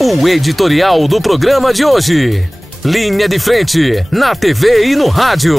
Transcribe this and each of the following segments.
O editorial do programa de hoje. Linha de frente, na TV e no rádio.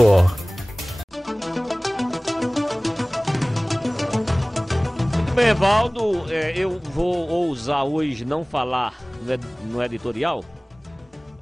bem, Evaldo, é, eu vou ousar hoje não falar no editorial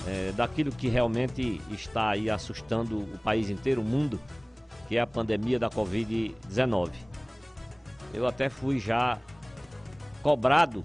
é, daquilo que realmente está aí assustando o país inteiro, o mundo, que é a pandemia da Covid-19. Eu até fui já cobrado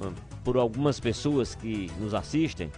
hum, por algumas pessoas que nos assistem,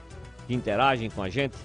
que interagem com a gente,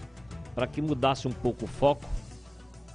para que mudasse um pouco o foco,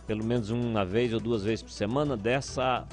pelo menos uma vez ou duas vezes por semana, dessa,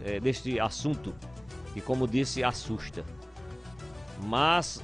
é, deste assunto que, como disse, assusta. Mas,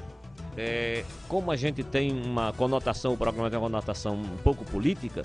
é, como a gente tem uma conotação, o programa tem uma conotação um pouco política,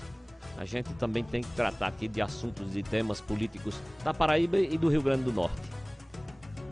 a gente também tem que tratar aqui de assuntos e temas políticos da Paraíba e do Rio Grande do Norte.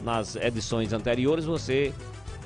Nas edições anteriores, você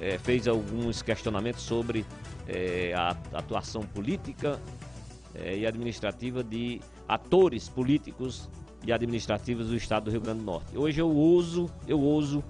é, fez alguns questionamentos sobre é, a atuação política é, e administrativa de atores políticos e administrativos do estado do Rio Grande do Norte. Hoje eu ouso, eu ouso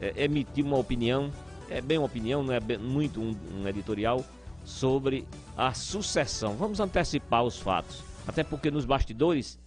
é, emitir uma opinião, é bem uma opinião, não é bem, muito um, um editorial, sobre a sucessão. Vamos antecipar os fatos, até porque nos bastidores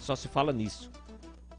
só se fala nisso.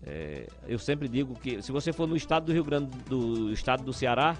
É, eu sempre digo que se você for no estado do Rio Grande do estado do Ceará,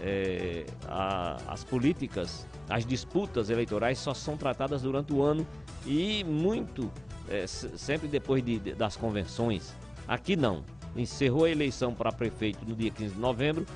é, a, as políticas, as disputas eleitorais só são tratadas durante o ano e muito é, sempre depois de, de, das convenções. Aqui não. Encerrou a eleição para prefeito no dia 15 de novembro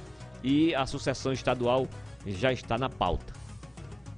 e a sucessão estadual já está na pauta.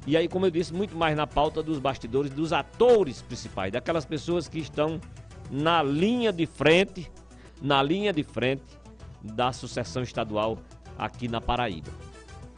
E aí, como eu disse, muito mais na pauta dos bastidores, dos atores principais, daquelas pessoas que estão na linha de frente, na linha de frente da sucessão estadual aqui na Paraíba.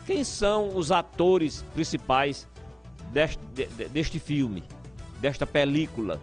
Quem são os atores principais deste, deste filme, desta película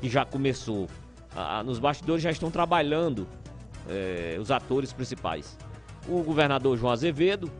que já começou? Ah, nos bastidores já estão trabalhando eh, os atores principais. O governador João Azevedo,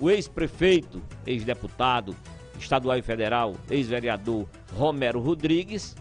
o ex-prefeito, ex-deputado estadual e federal, ex-vereador Romero Rodrigues,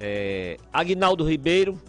eh, Agnaldo Ribeiro,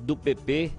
do PP,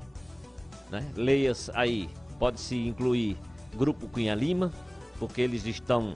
né? Leias aí, pode-se incluir Grupo Cunha Lima, porque eles estão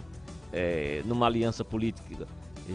é, numa aliança política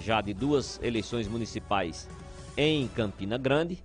já de duas eleições municipais em Campina Grande.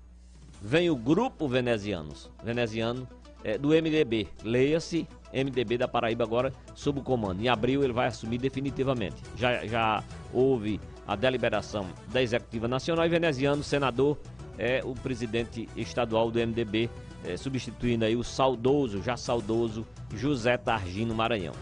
Vem o Grupo Venezianos, veneziano é, do MDB, leia-se MDB da Paraíba agora sob o comando. Em abril ele vai assumir definitivamente. Já, já houve a deliberação da Executiva Nacional e veneziano, senador, é o presidente estadual do MDB, é, substituindo aí o saudoso, já saudoso, José Targino Maranhão.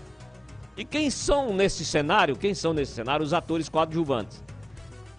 E quem são nesse cenário, quem são nesse cenário os atores coadjuvantes?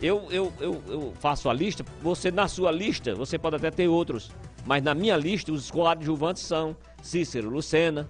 Eu, eu, eu, eu faço a lista, você na sua lista, você pode até ter outros, mas na minha lista os coadjuvantes são Cícero Lucena,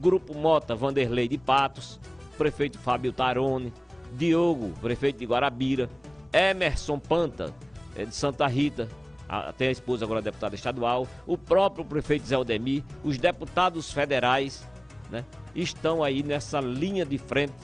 Grupo Mota Vanderlei de Patos, prefeito Fábio Tarone, Diogo, prefeito de Guarabira, Emerson Panta, é, de Santa Rita, até a esposa agora deputada estadual, o próprio prefeito Zé Aldemir, os deputados federais, né, estão aí nessa linha de frente,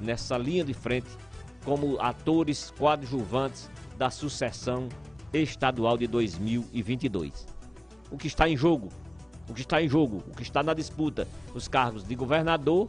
nessa linha de frente, como atores coadjuvantes da sucessão estadual de 2022. O que está em jogo, o que está em jogo, o que está na disputa, os cargos de governador,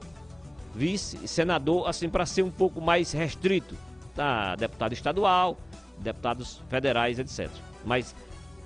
vice e senador, assim para ser um pouco mais restrito, tá? Deputado estadual, deputados federais, etc. Mas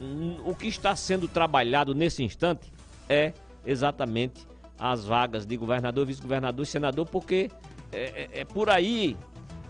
hum, o que está sendo trabalhado nesse instante é exatamente as vagas de governador, vice-governador e senador, porque é, é, é por aí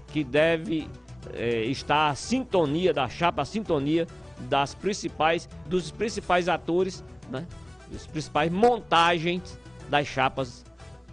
que deve é, estar a sintonia da chapa, a sintonia das principais, dos principais atores, né? Os principais montagens das chapas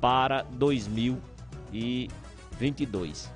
para 2022.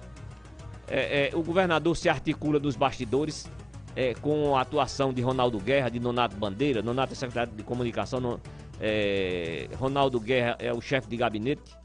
É, é, o governador se articula nos bastidores, é, com a atuação de Ronaldo Guerra, de Nonato Bandeira. Nonato é secretário de comunicação, no, é, Ronaldo Guerra é o chefe de gabinete.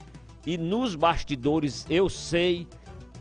E nos bastidores, eu sei,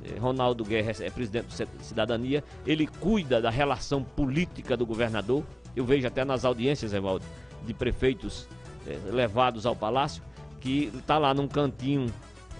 é, Ronaldo Guerra é presidente do Cidadania, ele cuida da relação política do governador. Eu vejo até nas audiências, Evaldo, de prefeitos é, levados ao palácio, que está lá num cantinho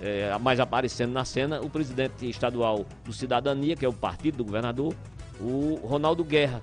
é, mais aparecendo na cena o presidente estadual do Cidadania, que é o partido do governador, o Ronaldo Guerra.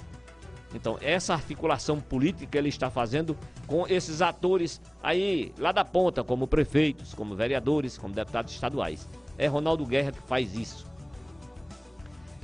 Então, essa articulação política ele está fazendo com esses atores aí lá da ponta, como prefeitos, como vereadores, como deputados estaduais. É Ronaldo Guerra que faz isso.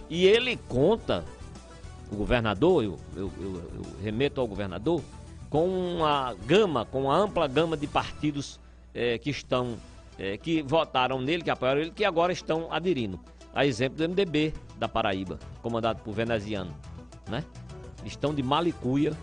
E ele conta, o governador, eu, eu, eu, eu remeto ao governador, com uma gama, com uma ampla gama de partidos é, que estão, é, que votaram nele, que apoiaram ele, que agora estão aderindo. A exemplo do MDB da Paraíba, comandado por veneziano, né? estão de malicuia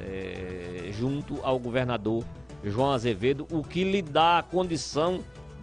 é, junto ao governador João Azevedo, o que lhe dá a condição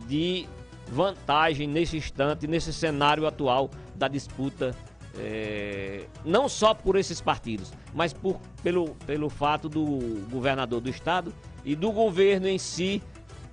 de vantagem nesse instante, nesse cenário atual da disputa, é, não só por esses partidos, mas por, pelo, pelo fato do governador do estado e do governo em si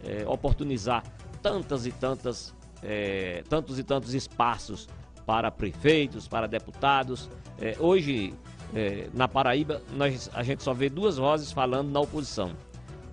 é, oportunizar tantas e tantas, é, tantos e tantos espaços para prefeitos, para deputados. hoje é, na Paraíba, nós, a gente só vê duas vozes falando na oposição: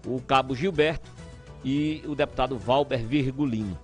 o cabo Gilberto e o deputado Valber Virgulino.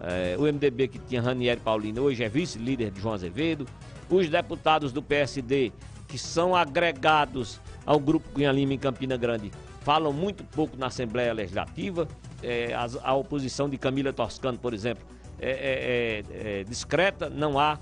É, o MDB que tinha Ranieri Paulino hoje é vice-líder de João Azevedo. Os deputados do PSD, que são agregados ao Grupo Cunha Lima em Campina Grande, falam muito pouco na Assembleia Legislativa. É, a, a, oposição de Camila Toscano, por exemplo, é, é, é, é discreta, não há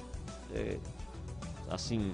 assim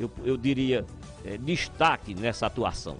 eu, eu diria, é, destaque nessa atuação.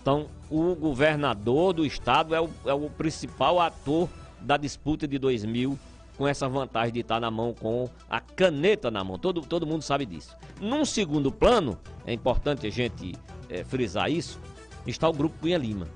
Então, o governador do estado é o, é o principal ator da disputa de 2000 com essa vantagem de estar na mão com a caneta na mão. Todo, todo mundo sabe disso. Num segundo plano, é importante a gente é, frisar isso, está o Grupo Cunha Lima.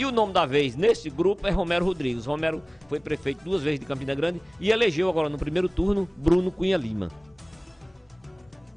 E o nome da vez nesse grupo é Romero Rodrigues. Romero foi prefeito duas vezes de Campina Grande e elegeu agora no primeiro turno Bruno Cunha Lima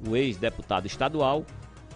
o ex-deputado estadual,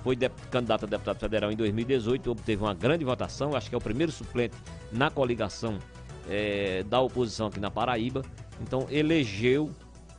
foi candidato a deputado federal em 2018, obteve uma grande votação, acho que é o primeiro suplente na coligação é, da oposição aqui na Paraíba. Então elegeu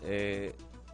é,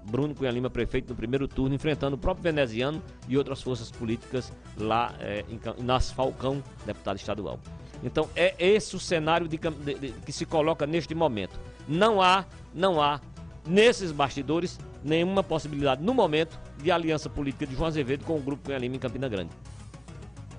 Bruno Cunha Lima prefeito no primeiro turno, enfrentando o próprio veneziano e outras forças políticas lá é, em, nas Falcão, deputado estadual. Então é esse o cenário de, de, de, que se coloca neste momento. Não há, não há nesses bastidores nenhuma possibilidade no momento de aliança política de João Azevedo com o grupo Cunha Lima em Campina Grande.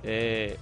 É,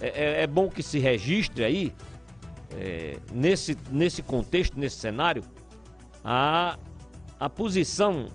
é, é, é bom que se registre aí, é, nesse, nesse contexto, nesse cenário, a, a posição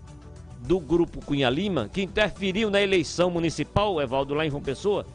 do grupo Cunha Lima, que interferiu na eleição municipal, Evaldo, lá em João Pessoa,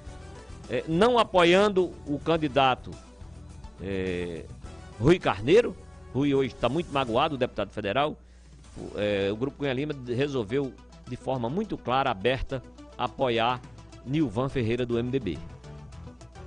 é, não apoiando o candidato é, Rui Carneiro. Rui hoje está muito magoado, o deputado federal é, o Grupo Cunha Lima resolveu de forma muito clara, aberta, apoiar Nilvan Ferreira do MDB.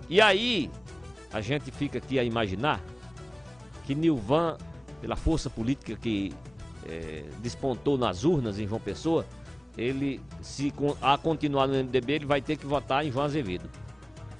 E aí, a gente fica aqui a imaginar que Nilvan, pela força política que é, despontou nas urnas em João Pessoa, ele, se a continuar no MDB, ele vai ter que votar em João Azevedo.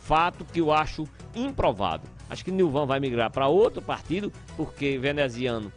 Fato que eu acho improvável. Acho que Nilvan vai migrar para outro partido, porque veneziano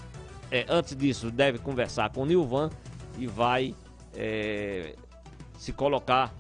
é, antes disso, deve conversar com Nilvan e vai é, se colocar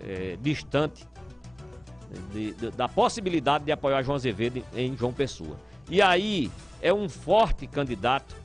é, distante de, de, da possibilidade de apoiar João Azevedo em, em João Pessoa. E aí é um forte candidato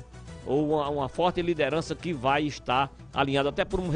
ou uma, uma forte liderança que vai estar alinhado até por um.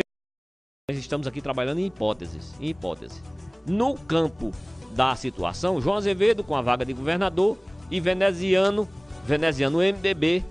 Nós estamos aqui trabalhando em hipóteses, em hipótese. No campo da situação, João Azevedo com a vaga de governador e veneziano, veneziano MDB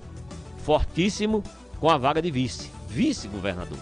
fortíssimo com a vaga de vice, vice-governador.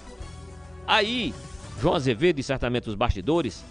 Aí, João Azevedo e certamente os bastidores,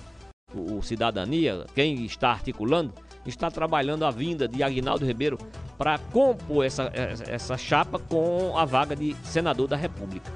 o, o Cidadania, quem está articulando, está trabalhando a vinda de Aguinaldo Ribeiro para compor essa, essa chapa com a vaga de senador da República.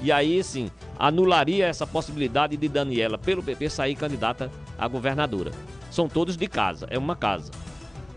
E aí, sim, anularia essa possibilidade de Daniela, pelo PP, sair candidata a governadora. São todos de casa, é uma casa.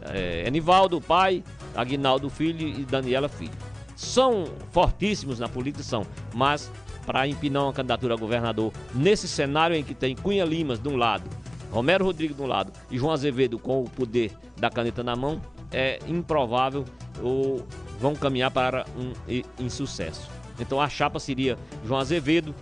É, Enivaldo, pai, Aguinaldo, filho e Daniela, filho são fortíssimos na política, são, mas para empinar uma candidatura a governador nesse cenário em que tem Cunha Limas de um lado, Romero Rodrigues de um lado e João Azevedo com o poder da caneta na mão, é improvável ou vão caminhar para um insucesso. Então a chapa seria João Azevedo,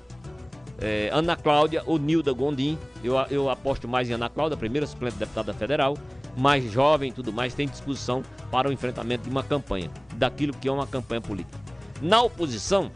é, Ana Cláudia ou Nilda Gondim. Eu, eu aposto mais em Ana Cláudia, primeira suplente deputada federal, mais jovem e tudo mais, tem disposição para o enfrentamento de uma campanha, daquilo que é uma campanha política. Na oposição,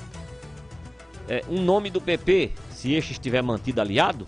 é, um nome do PP, se este estiver mantido aliado,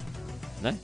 né?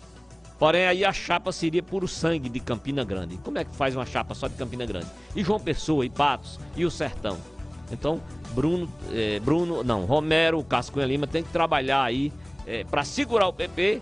Porém, aí a chapa seria puro sangue de Campina Grande. Como é que faz uma chapa só de Campina Grande? E João Pessoa, e Patos, e o Sertão. Então, Bruno, eh, Bruno, não, Romero, Cássio Cunha Lima tem que trabalhar aí eh, para segurar o PP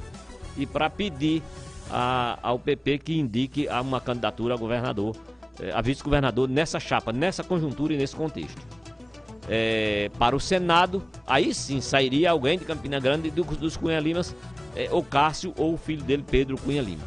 e para pedir a, ao PP que indique uma candidatura a governador, eh, a vice-governador nessa chapa, nessa conjuntura e nesse contexto. É, para o Senado, aí sim sairia alguém de Campina Grande do, dos Cunha Limas, é, ou Cássio ou o filho dele, Pedro Cunha Lima.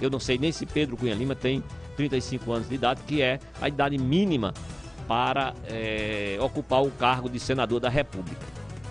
Eu não sei nem se Pedro Cunha Lima tem 35 anos de idade, que é a idade mínima para é, ocupar o cargo de senador da República.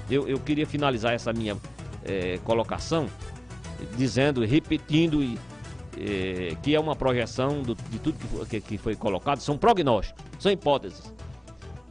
Eu, eu queria finalizar essa minha é, colocação dizendo, repetindo e, é, que é uma projeção do, de tudo que, que, foi colocado, são prognósticos, são hipóteses.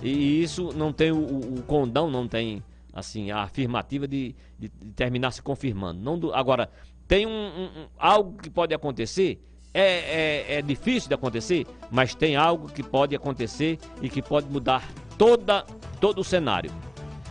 E isso não tem o, o condão, não tem assim a afirmativa de, de, de terminar se confirmando. Não do, agora, tem um, um, algo que pode acontecer, é, é, é, difícil de acontecer, mas tem algo que pode acontecer e que pode mudar toda, todo o cenário.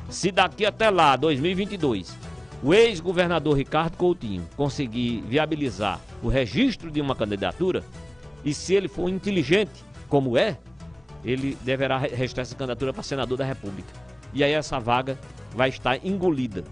Se daqui até lá, 2022, o ex-governador Ricardo Coutinho conseguir viabilizar o registro de uma candidatura, e se ele for inteligente, como é, ele deverá registrar essa candidatura para senador da República. E aí essa vaga vai estar engolida.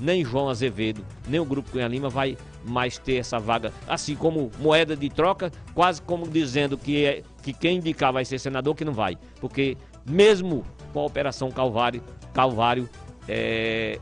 Nem João Azevedo, nem o Grupo Cunha Lima vai mais ter essa vaga, assim como moeda de troca, quase como dizendo que, é, que quem indicar vai ser senador, que não vai. Porque mesmo com a Operação Calvário, Calvário é,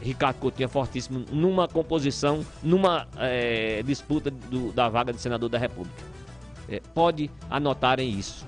Ricardo Coutinho é fortíssimo numa composição, numa é, disputa do, da vaga de senador da República. É, pode anotarem isso.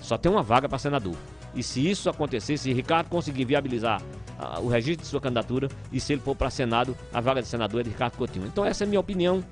Só tem uma vaga para senador. E se isso acontecer, se Ricardo conseguir viabilizar uh, o registro de sua candidatura e se ele for para Senado, a vaga de senador é de Ricardo Coutinho. Então essa é a minha opinião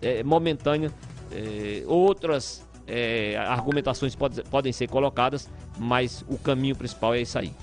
é, momentânea. É, outras é, argumentações pode, podem ser colocadas, mas o caminho principal é isso aí.